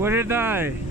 Where did I?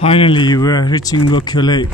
Finally, we're reaching Gokyo Lake.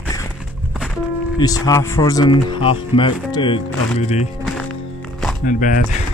It's half frozen, half melted already. Not bad.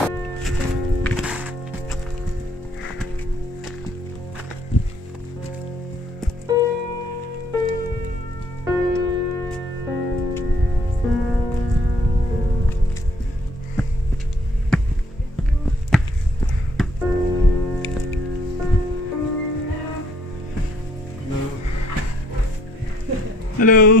Hello.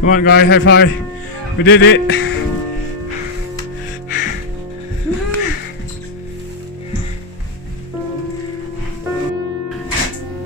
Come on, guy, high five. We did it.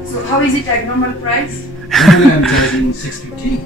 So how is it like normal price? Normally I'm charging 650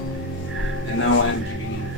and now I'm giving in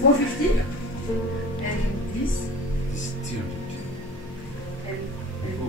450. 450?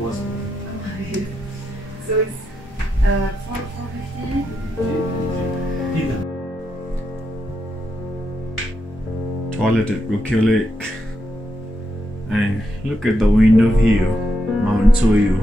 Was so it's uh, 4, 450? Either. Toilet at Gokyo Lake. And look at the window here, Mount Cho Oyu.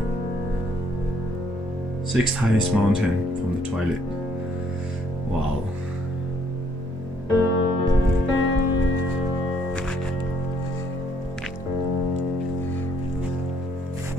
Sixth highest mountain from the toilet. Wow.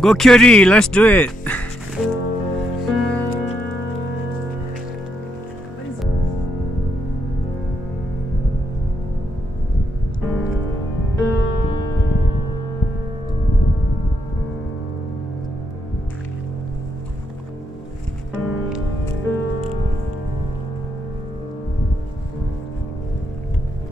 Gokyo Ri, let's do it.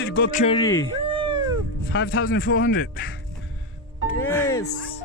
Made it, Gokyo Ri. 5,400. Yes.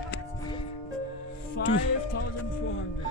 Five thousand four hundred.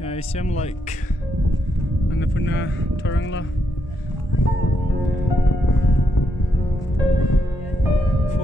Yeah, I seem like Annapurna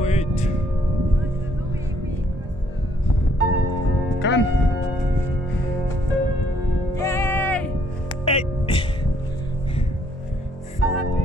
eight. Come. Yay! Hey. So happy.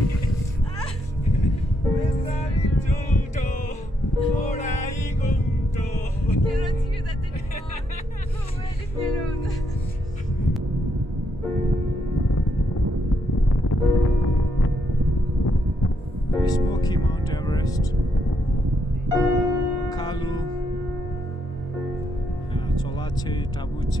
다부채 다부채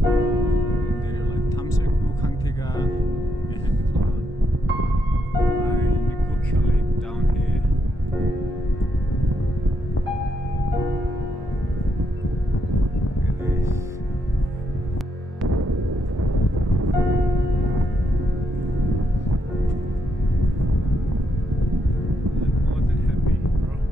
내려 탐색구 강태가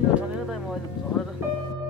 Pangeran, saya.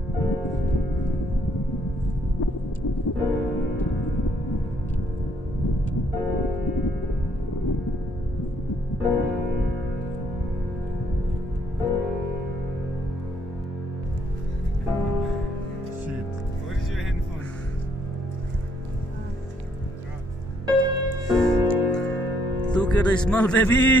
Look at the small baby.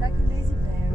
Like a lazy bear.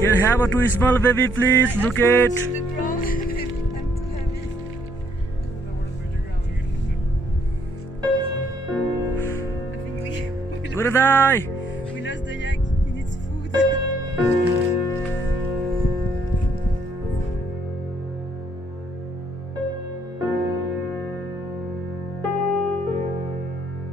Can I have a two small baby, please? Look at. I'm too heavy. I think we Good die.